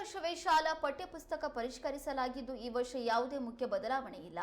ವರ್ಷವೇ ಶಾಲಾ ಪಠ್ಯಪುಸ್ತಕ ಪರಿಷ್ಕರಿಸಲಾಗಿದ್ದು ಈ ವರ್ಷ ಯಾವುದೇ ಮುಖ್ಯ ಬದಲಾವಣೆ ಇಲ್ಲ.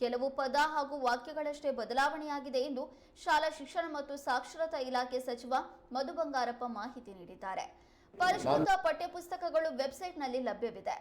ಕೆಲವು ಪದ ಹಾಗೂ ವಾಕ್ಯಗಳಷ್ಟೇ ಬದಲಾವಣೆಯಾಗಿದೆ ಎಂದು ಶಾಲಾ ಶಿಕ್ಷಣ ಮತ್ತು ಸಾಕ್ಷರತಾ ಇಲಾಖೆ ಸಚಿವ ಮಧು ಬಂಗಾರಪ್ಪ ಮಾಹಿತಿ ನೀಡಿದ್ದಾರೆ. ಪರಿಷ್ಕೃತ ಪಠ್ಯಪುಸ್ತಕಗಳು ವೆಬ್ಸೈಟ್ನಲ್ಲಿ ಲಭ್ಯವಿದೆ.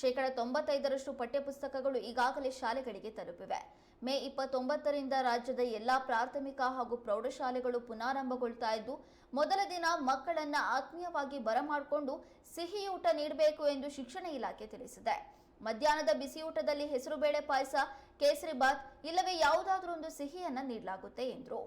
ಶೇಕಡ ತೊಂಬತ್ತೈದರಷ್ಟು ಪಠ್ಯಪುಸ್ತಕಗಳು ಈಗಾಗಲೇ ಶಾಲೆಗಳಿಗೆ ತಲುಪಿವೆ. ಮೇ ಇಪ್ಪತ್ತೊಂಬತ್ತರಿಂದ ರಾಜ್ಯದ ಎಲ್ಲಾ ಪ್ರಾಥಮಿಕ ಹಾಗೂ ಪ್ರೌಢಶಾಲೆಗಳು ಪುನಾರಂಭಗೊಳ್ತಾ ಇದ್ದು, ಮೊದಲ ದಿನ ಮಕ್ಕಳನ್ನ ಆತ್ಮೀಯವಾಗಿ ಬರಮಾಡಿಕೊಂಡು ಸಿಹಿಯೂಟ ನೀಡಬೇಕು ಎಂದು ಶಿಕ್ಷಣ ಇಲಾಖೆ ತಿಳಿಸಿದೆ. ಮಧ್ಯಾಹ್ನದ ಬಿಸಿಯೂಟದಲ್ಲಿ ಹೆಸರುಬೇಳೆ ಪಾಯಸ, ಕೇಸರಿ ಬಾತ್ ಇಲ್ಲವೇ ಯಾವುದಾದ್ರೂ ಒಂದು ಸಿಹಿಯನ್ನ ನೀಡಲಾಗುತ್ತೆ ಎಂದರು.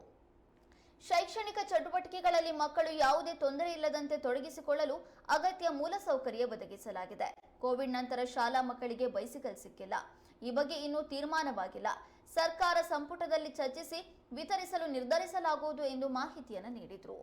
ಶೈಕ್ಷಣಿಕ ಚಟುವಟಿಕೆಗಳಲ್ಲಿ ಮಕ್ಕಳು ಯಾವುದೇ ತೊಂದರೆ ಇಲ್ಲದಂತೆ ತೊಡಗಿಸಿಕೊಳ್ಳಲು ಅಗತ್ಯ ಮೂಲಸೌಕರ್ಯ ಒದಗಿಸಲಾಗಿದೆ. ಕೋವಿಡ್ ನಂತರ ಶಾಲಾ ಮಕ್ಕಳಿಗೆ ಬೈಸಿಕಲ್ ಸಿಕ್ಕಿಲ್ಲ. ಈ ಬಗ್ಗೆ ಇನ್ನೂ ತೀರ್ಮಾನವಾಗಿಲ್ಲ. ಸರ್ಕಾರ ಸಂಪುಟದಲ್ಲಿ ಚರ್ಚಿಸಿ ವಿತರಿಸಲು ನಿರ್ಧರಿಸಲಾಗುವುದು ಎಂದು ಮಾಹಿತಿಯನ್ನು ನೀಡಿದರು.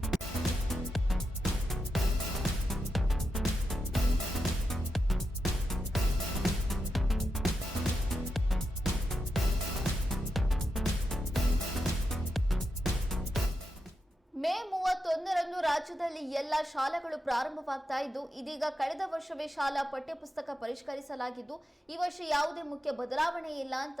ಮೂವತ್ತೊಂದರಂದು ರಾಜ್ಯದಲ್ಲಿ ಎಲ್ಲ ಶಾಲೆಗಳು ಪ್ರಾರಂಭವಾಗ್ತಾ ಇದ್ದು, ಇದೀಗ ಕಳೆದ ವರ್ಷವೇ ಶಾಲಾ ಪಠ್ಯಪುಸ್ತಕ ಪರಿಷ್ಕರಿಸಲಾಗಿದ್ದು, ಈ ವರ್ಷ ಯಾವುದೇ ಮುಖ್ಯ ಬದಲಾವಣೆ ಇಲ್ಲ ಅಂತ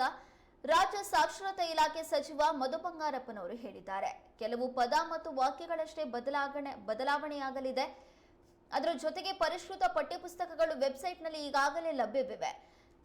ರಾಜ್ಯ ಸಾಕ್ಷರತಾ ಇಲಾಖೆ ಸಚಿವ ಮಧು ಬಂಗಾರಪ್ಪನವರು ಹೇಳಿದ್ದಾರೆ. ಕೆಲವು ಪದ ಮತ್ತು ವಾಕ್ಯಗಳಷ್ಟೇ ಬದಲಾವಣೆ ಬದಲಾವಣೆಯಾಗಲಿದೆ. ಅದರ ಜೊತೆಗೆ ಪರಿಷ್ಕೃತ ಪಠ್ಯಪುಸ್ತಕಗಳು ವೆಬ್ಸೈಟ್ನಲ್ಲಿ ಈಗಾಗಲೇ ಲಭ್ಯವಿವೆ.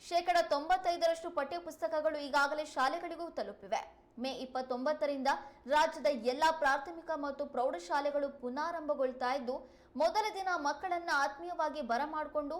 ಶೇಕಡ ತೊಂಬತ್ತೈದರಷ್ಟು ಪಠ್ಯಪುಸ್ತಕಗಳು ಈಗಾಗಲೇ ಶಾಲೆಗಳಿಗೂ ತಲುಪಿವೆ. ಮೇ ಇಪ್ಪತ್ತೊಂಬತ್ತರಿಂದ ರಾಜ್ಯದ ಎಲ್ಲಾ ಪ್ರಾಥಮಿಕ ಮತ್ತು ಪ್ರೌಢಶಾಲೆಗಳು ಪುನಾರಂಭಗೊಳ್ತಾ ಇದ್ದು, ಮೊದಲ ದಿನ ಮಕ್ಕಳನ್ನ ಆತ್ಮೀಯವಾಗಿ ಬರಮಾಡಿಕೊಂಡು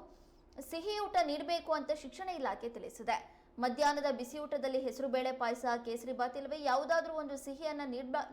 ಸಿಹಿಯೂಟ ನೀಡಬೇಕು ಅಂತ ಶಿಕ್ಷಣ ಇಲಾಖೆ ತಿಳಿಸಿದೆ. ಮಧ್ಯಾಹ್ನದ ಬಿಸಿಯೂಟದಲ್ಲಿ ಹೆಸರುಬೇಳೆ ಪಾಯಸ, ಕೇಸರಿ ಬಾತ್ ಇಲ್ಲವೇ ಯಾವುದಾದ್ರೂ ಒಂದು ಸಿಹಿಯನ್ನ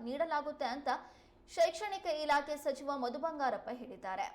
ನೀಡಲಾಗುತ್ತೆ ಅಂತ ಶೈಕ್ಷಣಿಕ ಇಲಾಖೆ ಸಚಿವ ಮಧು ಬಂಗಾರಪ್ಪ ಹೇಳಿದ್ದಾರೆ.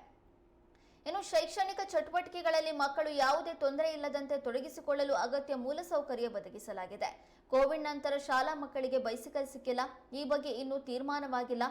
ಇನ್ನು ಶೈಕ್ಷಣಿಕ ಚಟುವಟಿಕೆಗಳಲ್ಲಿ ಮಕ್ಕಳು ಯಾವುದೇ ತೊಂದರೆ ಇಲ್ಲದಂತೆ ತೊಡಗಿಸಿಕೊಳ್ಳಲು ಅಗತ್ಯ ಮೂಲಸೌಕರ್ಯ ಒದಗಿಸಲಾಗಿದೆ. ಕೋವಿಡ್ ನಂತರ ಶಾಲಾ ಮಕ್ಕಳಿಗೆ ಬೈಸಿಕಲ್ ಸಿಕ್ಕಿಲ್ಲ. ಈ ಬಗ್ಗೆ ಇನ್ನೂ ತೀರ್ಮಾನವಾಗಿಲ್ಲ.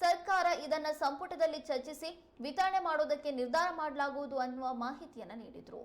ಸರ್ಕಾರ ಇದನ್ನು ಸಂಪುಟದಲ್ಲಿ ಚರ್ಚಿಸಿ, ವಿತರಣೆ ಮಾಡೋದಕ್ಕೆ ನಿರ್ಧಾರ ಮಾಡಲಾಗುವುದು ಅನ್ನುವ ಮಾಹಿತಿಯನ್ನು ನೀಡಿದ್ರು.